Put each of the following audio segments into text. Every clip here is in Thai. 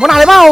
มันอะไรเมา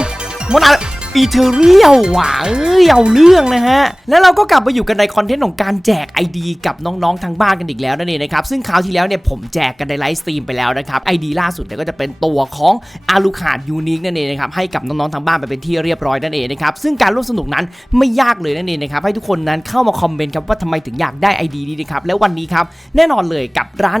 มันอะไร อีเทเรียลว่ะเอ้ยเอาเรื่องนะฮะ แล้วเราก็กลับมาอยู่กันในคอนเทนต์ของการแจก ID กับน้องๆทางบ้านกันอีกแล้วนั่นเองนะครับ ซึ่งคราวที่แล้วเนี่ยผมแจกกันในไลฟ์สตรีมไปแล้วนะครับ ID ล่าสุดเนี่ยก็จะเป็นตัวของอาลูขาดยูนิคนั่นเองนะครับ ให้กับน้องๆทางบ้านไปเป็นที่เรียบร้อยนั่นเองนะครับ ซึ่งการร่วมสนุกนั้นไม่ยากเลยนั่นเองนะครับ ให้ทุกคนนั้นเข้ามาคอมเมนต์ครับว่าทำไมถึงอยากได้ ID นี้นะครับ แล้ววันนี้ครับแน่นอนเลยกับร้าน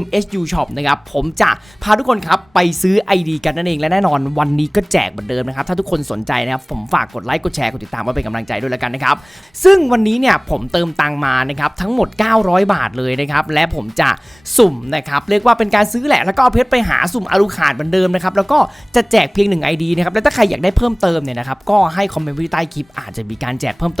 MSU Shop นะครับ ผมจะพาทุกคนครับไปซื้อ ID กันนั่นเอง และแน่นอนวันนี้ก็แจกเหมือนเดิมนะครับ ถ้าทุกคนสนใจนะครับผมฝากกดไลค์กดแชร์กดติดตามไว้เป็นกำลังใจด้วยแล้วกันนะครับ ซึ่งวันนี้เนี่ยผมเติมตังมานะครับทั้งหมด 900 บาทเลยนะครับและผมจะสุ่มนะครับเรียกว่าเป็นการซื้อแหละแล้วก็เอาเพชรไปหาสุ่มอารูขาดเหมือนเดิมนะครับแล้วก็จะแจกเพียง1 ID นะครับแล้วถ้าใครอยากได้เพิ่มเติมเนี่ยนะครับก็ให้คอมเมนต์ไว้ใต้คลิปอาจจะมีการแจกเพิ่มเ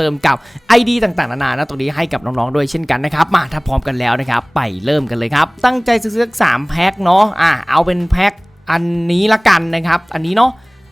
ติมกับ ID ต่างๆนานานะตรงนี้ให้กับน้องๆด้วยเช่นกันนะครับมาถ้าพร้อมกันแล้วนะครับไปเริ่มกันเลยครับตั้งใจซื้อสักสามแพ็คเนาะอะเอาเป็นแพ็คอันนี้ละกันนะครับ อันนี้เนาะ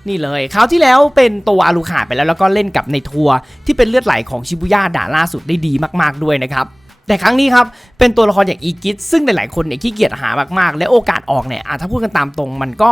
นี่เลยคราวที่แล้วเป็นตัวอาลูขาดไปแล้วแล้วก็เล่นกับในทัวร์ที่เป็นเลือดไหลของชิบุย่าด่านล่าสุดได้ดีมากๆด้วยนะครับ แต่ครั้งนี้ครับเป็นตัวละครอย่างอีกิสซึ่งหลายๆคนเนี่ยขี้เกียจหามากๆ และโอกาสออกเนี่ยถ้าพูดกันตามตรงมันก็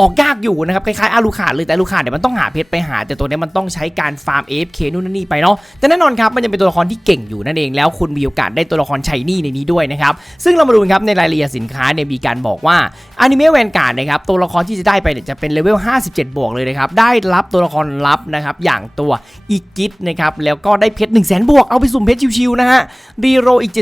ออกยากอยู่นะครับคล้ายๆอารูขาดเลยแต่อารูขาดเนี่ยมันต้องหาเพชรไปหา แต่ตัวเนี้ยมันต้องใช้การฟาร์ม AFK นู่นนนนี่ไปเนาะแต่แน่นอนครับมันยังเป็นตัวละครที่เก่งอยู่นั่นเองแล้วคุณมีโอกาสได้ตัวละครชัยนี่ในนี้ด้วยนะครับซึ่งเรามาดูครับในรายละเอียดสินค้าเนี่ยมีการบอกว่าอนิเมะแวนการ์ดนะครับตัวละครที่จะได้ไปเนี่ยจะเป็นเลเวล 57 บวกเลยนะครับได้รับตัวละครลับนะครับอย่างตัวอีกิทนะครับแล้วก็ได้เพชร1 0 0 0 0 0บวกเอาไปสุ่มเพชรชิวๆนะฮะรีโรอีก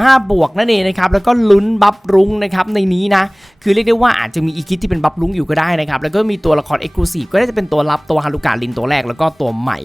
75 บวกนั่นเองนะครับแล้วก็ลุ้นบัฟรุ้งนะครับในนี้นะคือเรียกได้ว่าอาจจะมีอีกิทที่เป็นบัฟรุ้งอยู่ก็ได้นะครับแล้วก็มีตัวละครเอ็กซ์คลูซีฟก็ได้จะเป็นตัวรับตัวฮารุกาลินตัวแรกแล้วก็ตัวใหม่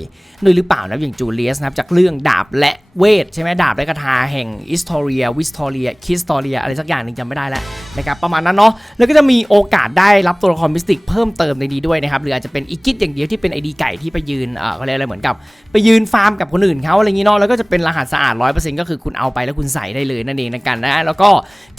ด้วยหรือเปล่านะอย่างจูเลียสนะครับจากเรื่องดาบและ เวทใช่ไหมดาบและคาถาแห่งอิสตอเรียวิสตอเรียคิสตอเรียอะไรสักอย่างหนึงจำไม่ได้แล้วนะครับประมาณนั้นเนาะแล้วก็จะมีโอกาสได้รับตัวละครมิสติกเพิ่มเติมในนี้ด้วยนะครับหรืออาจจะเป็นอีกิทอย่างเดียวที่เป็นไอดีไก่ที่ไปยืนเอ่อเขาเรียกอะไรเหมือนกับ ไปยืนฟาร์มกับคนอื่นเขาอะไรอย่างงี้เนาะแล้วก็จะเป็นรหัสสะอาด100%ก็คือคุณเอาไปแล้วคุณใส่ได้เลยนั่นเองนะกันนะแล้วก็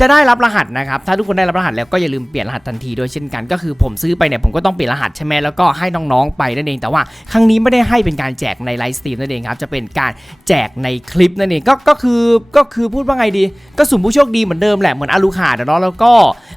จะได้รับรหัสนะครับถ้าทุกคนได้รับรหัสแล้วก็อย่าลืมเปลี่ยนรหัสทันทีด้วยเช่นกัน ก็คือผมซื้อไปเนี่ยผมก็ต้องเปลี่ยนรหัสใช่ไหมแล้วก็ให้น้องๆไปนั่นเองแต่ว่าครั้งนี้ไม่ได้ให้เป็นการแจกในไลฟ์สตรีมนั่นเองครับจะเป็นการแจกในคลิปนั่นเองก็ก็คือก็คือพูดว่าไงดี ก็สุ่มผู้โชคดีเหมือนเดิมแหละเหมือนอาลูขาดอเนาะแล้วก็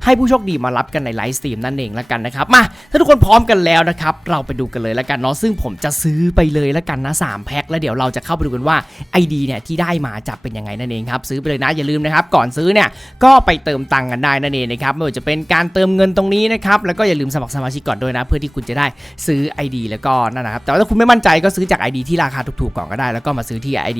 ให้ผู้โชคดีมารับกันในไลฟ์สตรีมนั่นเองละกันนะครับมาถ้าทุกคนพร้อมกันแล้วนะครับเราไปดูกันเลยละกันเนาะซึ่งผมจะซื้อไปเลยละกันนะ3แพ็คแล้วเดี๋ยวเราจะเข้าไปดูกันว่า ID เนี่ยที่ได้มาจะเป็นยังไงนั่นเองครับซื้อไปเลยนะอย่าลืมนะครับก่อนซื้อเนี่ยก็ไปเติมตังค์กันได้นั่นเองนะครับไม่ว่าจะเป็นการเติมเงินตรงนี้นะครับแล้วก็อย่าลืมสมัครสมาชิกก่อนด้วยนะ เพื่อที่คุณจะได้ซื้อ ID แล้วก็นั่นนะครับแต่ว่าถ้าคุณไม่มั่นใจก็ซื้อจาก ID ที่ราคาถูกๆก่อนก็ได้แล้วก็มาซื้อที่ ID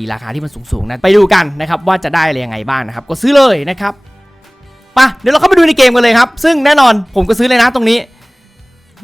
ราคาที่มันสูงๆนะไปดูกันนะครับว่าจะได้อะไรยังไงบ้างนะครับก็ซื้อเลยนะครับปะเดี๋ยวเราเข้าไปดูในเกมกันเลยครับ ซึ่งแน่นอนผมก็ซื้อเลยนะตรงนี้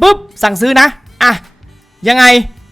ปุ๊บสั่งซื้อนะอะยังไง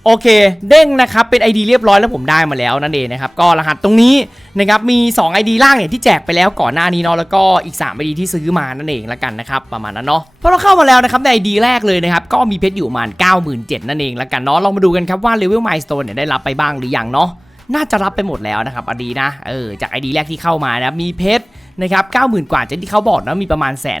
โอเค เด้งนะครับเป็น ID เรียบร้อยแล้วผมได้มาแล้วนั่นเองนะครับก็รหัสตรงนี้นะครับมี 2 ID ล่างเนี่ยที่แจกไปแล้วก่อนหน้านี้เนาะแล้วก็อีก 3 ID ที่ซื้อมานั่นเองละกันนะครับประมาณนั้นเนาะพอเราเข้ามาแล้วนะครับใน ID แรกเลยนะครับก็มีเพชรอยู่ประมาณ 97,000นั่นเองละกันเนาะลองมาดูกันครับว่าเลเวลมายสโตนเนี่ยได้รับไปบ้างหรือยังเนาะ น่าจะรับไปหมดแล้วนะครับอดีนะเออจาก ID แรกที่เข้ามานะมีเพชรนะครับ90,000กว่าจากที่เขาบอกนะมีประมาณแสน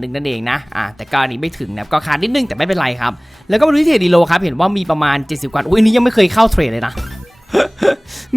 หนึ่งนั่นเองนะอะแต่ก็อันนี้ไม่ถึงนะก็ขาดนิดนึงแต่ไม่เป็นไรครับ แล้วก็มาดูที่เทรดดีโลครับเห็นว่ามีประมาณ 70 กว่าอุ้ยนี้ยังไม่เคยเข้าเทรดเลยนะ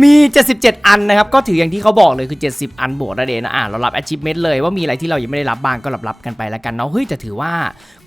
มี 77 อันนะครับ ก็ถืออย่างที่เขาบอกเลยคือ 70 อันบวกนั่นเองนะอะเรารับ achievement เลยว่ามีอะไรที่เรายังไม่ได้รับบ้างก็รับรับกันไปแล้วกันเนาะเฮ้ยแต่ถือว่า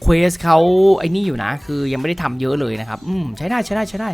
เควสเขาไอ้นี่อยู่นะ คือยังไม่ได้ทำเยอะเลยนะครับ อืมใช้ได้ใช้ได้ใช้ได้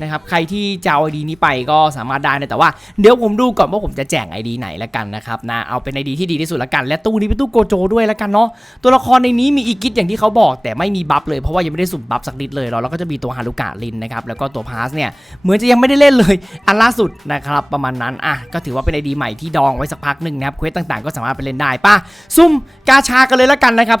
นะครับใครที่จะเอาไอดีนี้ไปก็สามารถได้นะแต่ว่าเดี๋ยวผมดูก่อนว่าผมจะแจกไอดีไหนละกันนะครับนะเอาเป็นไอดีที่ดีที่สุดละกันและตู้นี้เป็นตู้โกโจด้วยละกันเนาะตัวละครในนี้มีอีกิทอย่างที่เขาบอก แต่ไม่มีบัฟเลยเพราะว่ายังไม่ได้สุ่มบัฟสักนิดเลยเราแล้วก็จะมีตัวฮารุกะลินนะครับแล้วก็ตัวพาสเนี่ยเหมือนจะยังไม่ได้เล่นเลยอันล่าสุดนะครับประมาณนั้นอะก็ถือว่าเป็นไอดีใหม่ที่ดองไว้สักพักหนึ่งนะครับเควสต่างๆ ก็สามารถไปเล่นได้ป่ะซุ่มกาชากันเลยละกันนะครับ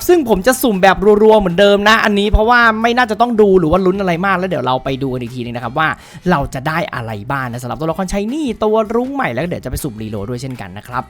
ซึ่งผมจะสุ่มแบบรัวๆเหมือนเดิมนะ อันนี้เพราะว่าไม่น่าจะต้องดูหรือว่าลุ้นอะไรมากแล้วเดี๋ยวเราไปดูกันอีกทีนึงนะครับว่าเราจะได้อะไรบ้างนะสำหรับตัวละครชายนี่ตัวรุ้งใหม่แล้วเดี๋ยวจะไปสุ่มรีโหลดด้วยเช่นกันนะครับ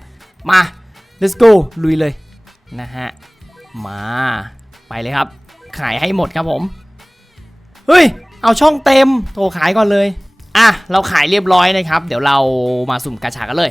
มา let's go ลุยเลยนะฮะมาไปเลยครับ ขายให้หมดครับผม เฮ้ย เอาช่องเต็มโทรขายก่อนเลย อะ เราขายเรียบร้อยนะครับ เดี๋ยวเรามาสุ่มกาชากันเลย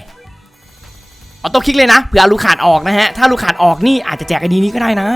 เอาตัวคลิกเลยนะเผื่อลูกขาดออกนะฮะ ถ้าลูกขาดออกนี่อาจจะแจกไอดีนี้ก็ได้นะ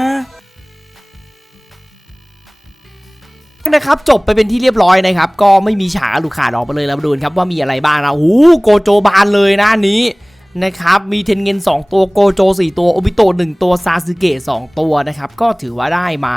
นะครับจบไปเป็นที่เรียบร้อยนะครับก็ไม่มีฉากลูกขาดออกมาเลยแล้วมาดูครับว่ามีอะไรบ้างนะโอ้โกโจบานเลยนะนี้นะครับมีเทนเงิน 2 ตัวโกโจ 4 ตัวโอบิโตะ1ตัวซาสึเกะ2ตัวนะครับก็ถือว่าได้มา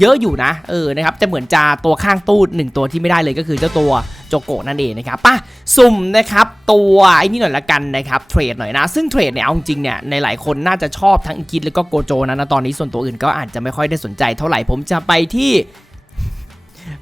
เยอะอยู่นะเออนะครับแต่เหมือนจะตัวข้างตู้หนึ่งตัวที่ไม่ได้เลยก็คือเจ้าตัวโจโกะนั่นเองนะครับป่ะสุ่มนะครับตัวไอ้นี่หน่อยละกันนะครับเทรดหน่อยนะ ซึ่งเทรดเนี่ยเอาจริงเนี่ยในหลายคนน่าจะชอบทั้งอิกิดแล้วก็โกโจนะนะตอนนี้ส่วนตัวอื่นก็อาจจะไม่ค่อยได้สนใจเท่าไหร่ผมจะไปที่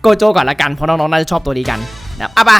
โกโจก่อนละกันเพราะน้องๆน่าจะชอบตัวนี้กันนะครับอะไป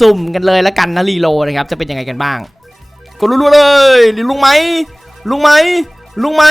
สุ่มกันเลยละกันนะรีโลนะครับจะเป็นยังไงกันบ้างกดรัวๆเลยลุงไหมลุงไหมลุงไหม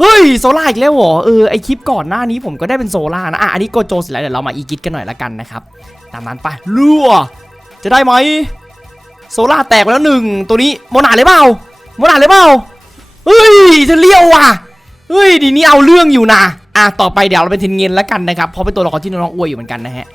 เฮ้ยโซล่าอีกแล้วเหรอเออไอคลิปก่อนหน้านี้ผมก็ได้เป็นโซล่านะอะอันนี้โกโจเสร็จแล้วเดี๋ยวเรามาอีกิทกันหน่อยละกันนะครับตามนั้นไปรัวจะได้ไหมโซล่าแตกไปแล้วหนึ่งตัวนี้โมนาเลยเปล่าโมนาเลยเปล่าเฮ้ยจะเลี้ยวว่ะ เฮ้ยดีนี้เอาเรื่องอยู่นะอะต่อไปเดี๋ยวเราเป็นเทนเงินแล้วกันนะครับเพราะเป็นตัวละครที่น้องๆอวยอยู่เหมือนกันนะฮะ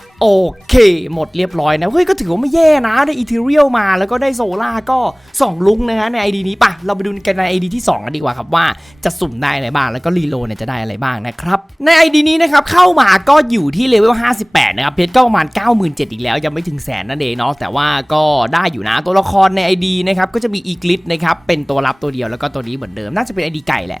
โอเค หมดเรียบร้อยนะ เฮ้ย ก็ถือว่าไม่แย่นะ ได้อีเทเรียลมาแล้วก็ได้โซล่าก็ 2 ลุงนะฮะใน ID นี้ปะเราไปดูกันใน ID ที่ 2 กันดีกว่าครับว่าจะสุ่มได้อะไรบ้าง แล้วก็รีโลเนี่ยจะได้อะไรบ้างนะครับ ใน ID นี้นะครับ เข้ามาก็อยู่ที่เลเวล 58 นะครับ เพชรก็ประมาณ 97,000 อีกแล้ว ยังไม่ถึงแสนนั่นเองเนาะแต่ว่าก็ได้อยู่นะตัวละครใน ID นะครับก็จะมีอีกลิสนะครับเป็นตัวรับตัวเดียวแล้วก็ตัวนี้เหมือนเดิมน่าจะเป็น ID ไก่แหละ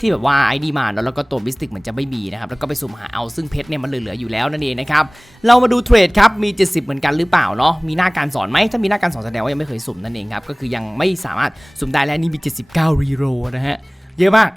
ที่แบบว่า ID มาแล้วก็ตัวมิสติกเหมือนจะไม่มีนะครับแล้วก็ไปสุ่มหาเอาซึ่งเพชรเนี่ยมันเหลืออยู่แล้วนั่นเองนะครับเรามาดูเทรดครับมี 70 เหมือนกันหรือเปล่าเนาะมีหน้าการสอนไหมถ้ามีหน้าการสอนแสดงว่ายังไม่เคยสุ่มนั่นเองครับก็คือยังไม่สามารถสุ่มได้และนี่มี 79 รีโรนะฮะเยอะมาก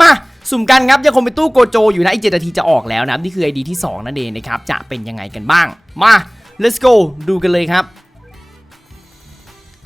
มาสุ่มกันครับยังคงเป็นตู้โกโจอยู่นะอีก7นาทีจะออกแล้วนะนี่คือ ID ที่ 2 นั่นเองนะครับจะเป็นยังไงกันบ้างมา let's go ดูกันเลยครับ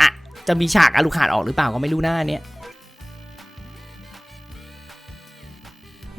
อะจะมีฉากอาลูขาดออกหรือเปล่าก็ไม่รู้หน้าเนี้ย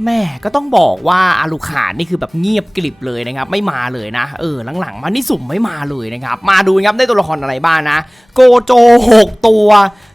แม่ก็ต้องบอกว่าอาลูขาดนี่คือแบบเงียบกริบเลยนะครับไม่มาเลยนะเออหลังๆมานี่สุ่มไม่มาเลยนะครับมาดูครับได้ตัวละครอะไรบ้างนะ โกโจ 6 ตัว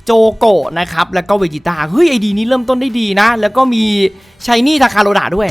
โจโกะนะครับแล้วก็เวจิต้าเฮ้ยไอดีนี้เริ่มต้นได้ดีนะ แล้วก็มีชายนี่ทาคาโรดะด้วย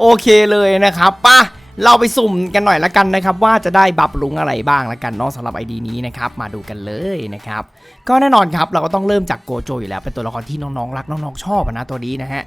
โอเคเลยนะครับป่ะเราไปสุ่มกันหน่อยละกันนะครับ ว่าจะได้บัฟลุงอะไรบ้างละกันเนาะสำหรับไอดีนี้นะครับ มาดูกันเลยนะครับ ก็แน่นอนครับเราก็ต้องเริ่มจากโกโจอยู่แล้วเป็นตัวละครที่น้องๆรักน้องๆชอบอะนะตัวนี้นะฮะ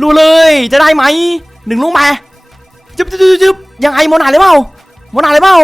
รู้เลยจะได้ไหมหนึ่งลูกมาจึ๊บจึ๊บจึ๊บยังไงโมนาเลยเปล่าโมนาเลยเปล่า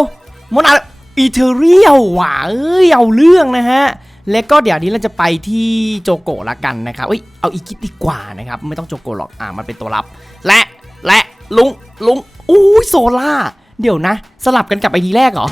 โมนาอีเทเรียลว่ะเอ้ยเอาเรื่องนะฮะแล้วก็เดี๋ยวนี้เราจะไปที่โจโกะละกันนะครับเอ้ยเอาอีกิดดีกว่านะครับไม่ต้องโจโกะหรอกอ่ามันเป็นตัวรับ และและลุงลุงอู้ยโซล่าเดี๋ยวนะ สลับกันกับไอดีแรกเหรอ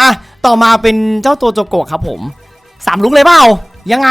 อะต่อมาเป็นเจ้าตัวโจโกะครับผมสามลุงเลยเปล่ายังไง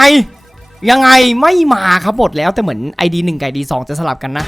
ยังไงไม่มาครับหมดแล้วแต่เหมือน ID 1กับ ID 2 จะสลับกันนะ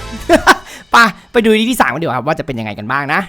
ป่ะไปดู ID ที่3กันดีกว่าครับว่าจะเป็นยังไงกันบ้างนะ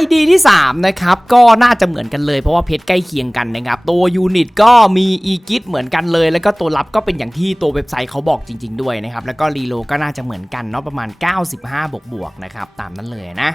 ID ที่ 3 นะครับ ก็น่าจะเหมือนกันเลยเพราะว่าเพชรใกล้เคียงกันนะครับ ตัวยูนิตก็มีอีกิทเหมือนกันเลย แล้วก็ตัวรับก็เป็นอย่างที่ตัวเว็บไซต์เขาบอกจริง ๆ ด้วยนะครับ แล้วก็รีโลก็น่าจะเหมือนกันเนาะประมาณ 95 บวกบวกๆนะครับ ตามนั้นเลยนะ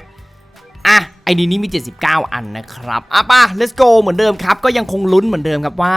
อะไอดีนี้มี 79 อันนะครับอะป่ะ let's go เหมือนเดิมครับ ก็ยังคงลุ้นเหมือนเดิมครับว่า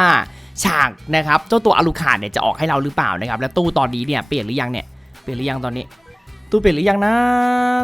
ฉากนะครับเจ้าตัวอลูคาดเนี่ยจะออกให้เราหรือเปล่านะครับแล้วตู้ตอนนี้เนี่ยเปลี่ยนหรือยังเนี่ยเปลี่ยนหรือยังตอนนี้ ตู้เปลี่ยนหรือยังนะ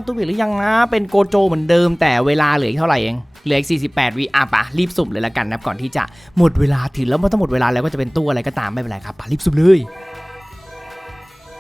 ตู้เปลี่ยนหรือยังนะ เป็นโกโจเหมือนเดิมแต่เวลาเหลืออีกเท่าไหร่เองเหลืออีก48วิอะปะรีบสุ่มเลยละกันนะก่อนที่จะหมดเวลาถึงแล้วมันต้องหมดเวลาแล้วก็จะเป็นตู้อะไรก็ตามไม่เป็นไรครับปะรีบสุ่มเลย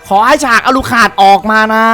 ขอให้ฉากอลูคาดออกมานะ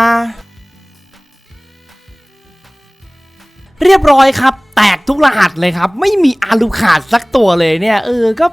เรียบร้อยครับ แตกทุกรหัสเลยครับ ไม่มีอาลูขาดสักตัวเลยเนี่ย เออ ก็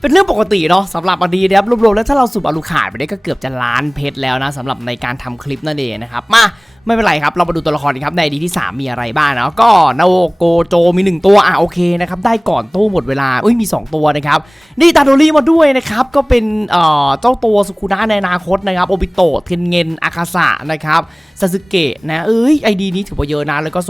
เป็นเรื่องปกติเนาะสำหรับอันนี้นะครับรวมๆแล้วถ้าเราสูบอลูขาดไปได้ก็เกือบจะล้านเพชรแล้วนะสำหรับในการทำคลิปนั่นเองนะครับมาไม่เป็นไรครับเรามาดูตัวละครกันครับในดีที่ 3 มีอะไรบ้างนะก็นาโอโกโจมี 1 ตัวอะโอเคนะครับได้ก่อนตู้หมดเวลาเอ้ยมี 2 ตัวนะครับนี่ตาโดรีมาด้วยนะครับก็เป็นเอ่อเจ้าตัวสุคุนะในอนาคตนะครับโอบิโตะเทนเงินอาคาสะนะครับซาสึเกะนะเอ้ยไอดีนี้ถือว่าเยอะนะแล้วก็โซ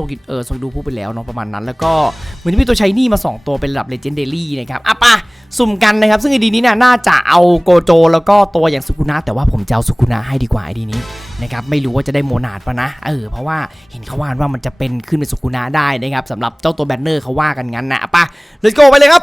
กิเออโซดูพูดไปแล้วเนาะประมาณนั้น แล้วก็เหมือนมีตัวใช้นี่มา 2 ตัวเป็นระดับเลเจนเดอรี่นะครับอะป่ะ สุ่มกันนะครับ ซึ่งไอดีนี้เนี่ยน่าจะเอาโกโจ แล้วก็ตัวอย่างสุคุนะแต่ว่าผมจะเอาสุคุนะให้ดีกว่าไอดีนี้นะครับไม่รู้ว่าจะได้โมนาดปะนะเออเพราะว่าเห็นเขาว่านว่ามันจะเป็นขึ้นเป็นสุคุนะได้นะครับสำหรับเจ้าตัวแบนเนอร์เขาว่ากันงั้นนะป่ะ let's go ไปเลยครับ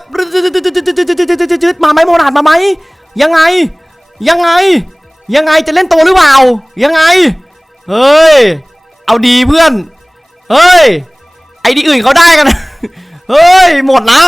มาไหมโมนาดมาไหมยังไง ยังไง ยังไงจะเล่นโตหรือเปล่า ยังไง เฮ้ย เอาดีเพื่อน เฮ้ย ไอดีอื่นเขาได้กัน เฮ้ย หมดนะ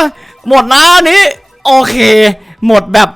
หมดนะนี้ โอเค หมดแบบ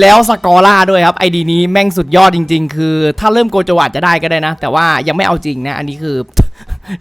แล้วสกอร่าด้วยครับไอดีนี้แม่งสุดยอดจริง ๆ คือถ้าเริ่มโกโจวาจะได้ก็ได้นะ แต่ว่ายังไม่เอาจริงนะ อันนี้คือ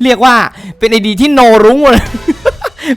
เรียกว่าเป็นไอดีที่โนรุ้งเลย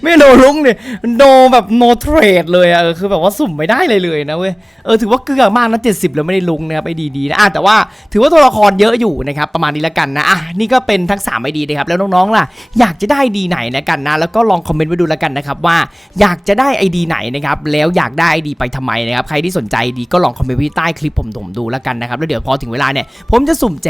ไม่โนลุงเนี่ยโนแบบโนเทรดเลยอะคือแบบว่าสุ่มไม่ได้เลยเลยนะเว้ยเออถือว่าเกลือมากนะ70แล้วไม่ได้ลุงนะครับไอดีๆนะอะแต่ว่าถือว่าตัวละครเยอะอยู่นะครับประมาณนี้แล้วกันนะอะนี่ก็เป็นทั้ง3ไอดีนะครับแล้วน้องๆล่ะ อยากจะได้ดีไหนนะกันนะแล้วก็ลองคอมเมนต์ไว้ดูแล้วกันนะครับว่าอยากจะได้ไอดีไหนนะครับแล้วอยากได้ไอดีไปทำไมนะครับใครที่สนใจดีก็ลองคอมเมนต์ไว้ใต้คลิปผมผมดูแล้วกันนะครับแล้วเดี๋ยวพอถึงเวลาเนี่ยผมจะสุ่มแจ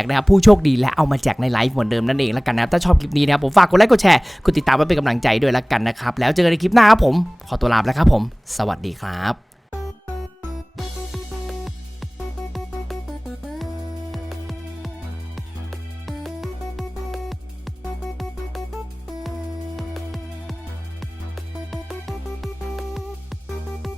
กนะครับผู้โชคดีและเอามาแจกในไลฟ์เหมือนเดิมนั่นเองแล้วกันนะถ้าชอบคลิปนี้นะครับผมฝากกดไลค์กดแชร์กดติดตามไว้เป็นกำลังใจด้วยแล้วกันนะครับ แล้วเจอกันในคลิปหน้าครับผม ขอตัวลาไปแล้วครับผม สวัสดีครับ